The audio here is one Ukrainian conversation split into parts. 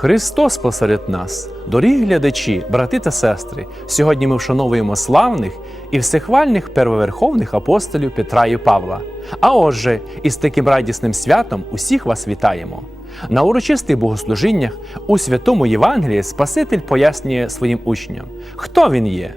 Христос посеред нас, дорогі глядачі, брати та сестри. Сьогодні ми вшановуємо славних і всехвальних первоверховних апостолів Петра і Павла. А отже, із таким радісним святом усіх вас вітаємо. На урочистих богослужіннях у святому Євангелії Спаситель пояснює своїм учням, хто він є.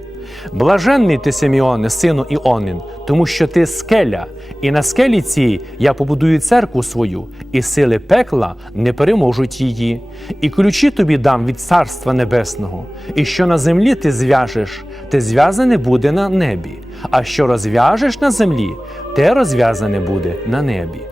Блаженний ти Симеоне, сину Іонин, тому що ти скеля, і на скелі цій я побудую церкву свою, і сили пекла не переможуть її. І ключі тобі дам від Царства Небесного, і що на землі ти зв'яжеш, те зв'язане буде на небі, а що розв'яжеш на землі, те розв'язане буде на небі.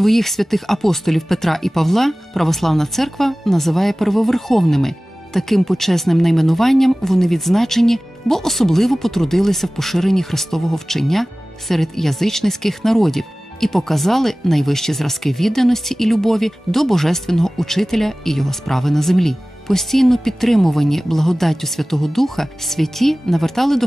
Своїх святих апостолів Петра і Павла православна церква називає первоверховними. Таким почесним найменуванням вони відзначені, бо особливо потрудилися в поширенні христового вчення серед язичницьких народів і показали найвищі зразки відданості і любові до божественного учителя і його справи на землі. Постійно підтримувані благодаттю Святого Духа, святі навертали до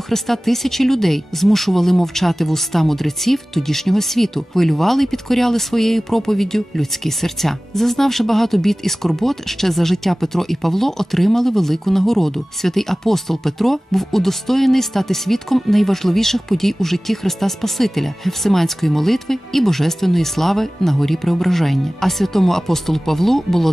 Христа тисячі людей, змушували мовчати вуста мудреців тодішнього світу, хвилювали і підкоряли своєю проповіддю людські серця. Зазнавши багато бід і скорбот, ще за життя Петро і Павло отримали велику нагороду. Святий апостол Петро був удостоєний стати свідком найважливіших подій у житті Христа Спасителя, гефсиманської молитви і божественної слави на горі Преображення. А святому апостолу Павлу було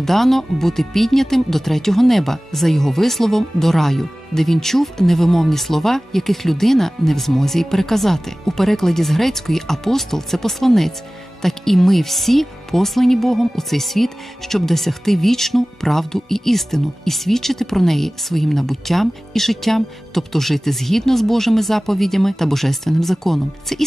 дано бути піднятим до третього неба за його висловом до раю, де він чув невимовні слова, яких людина не в змозі й переказати. У перекладі з грецької апостол це посланець. Так і ми всі послані Богом у цей світ, щоб досягти вічну правду і істину, і свідчити про неї своїм набуттям і життям, тобто жити згідно з Божими заповідями та божественним законом. Це і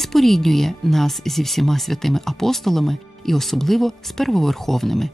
споріднює нас зі всіма святими апостолами, і особливо з первоверховними.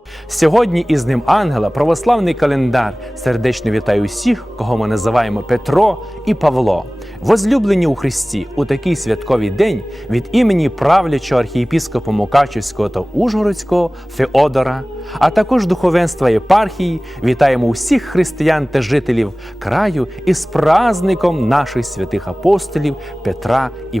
Сьогодні із ним ангела православний календар. Сердечно вітаю усіх, кого ми називаємо Петро і Павло. Возлюблені у Христі у такий святковий день від імені правлячого архієпіскопа Мукачівського та Ужгородського Феодора, а також духовенства єпархії, вітаємо усіх християн та жителів краю із праздником наших святих апостолів Петра і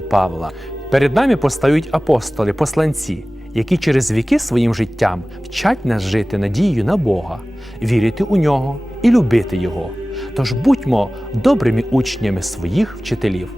Павла. Перед нами постають апостоли, посланці які через віки своїм життям вчать нас жити надією на Бога, вірити у нього і любити Його. Тож будьмо добрими учнями своїх вчителів.